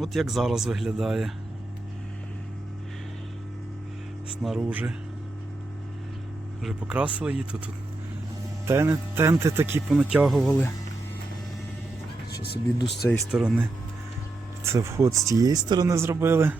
От як зараз виглядає. Снаружи. Вже покрасили її тут. тут тени, тенти такі понатягували. Що собі йду з цієї сторони. Це вход з тієї сторони зробили.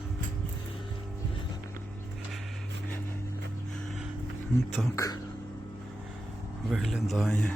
Ну так виглядає.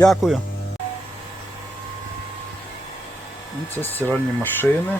Дякую. Ну, Це стиральні машини.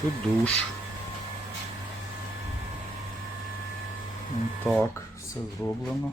Тут душ. Ну, Так, все зроблено.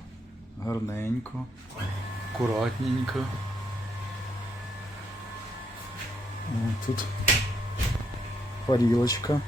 Гарненько, акуратненько. Тут парілочка.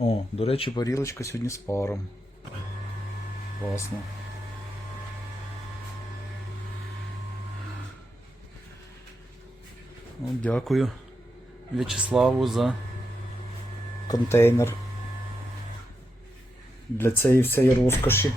О, до речі, парілочка сьогодні з паром. Класно. Ну, дякую В'ячеславу за контейнер для цієї всієї розкоші.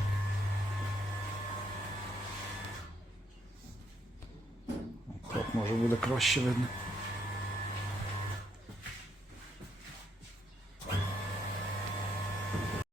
Так, може буде краще видно.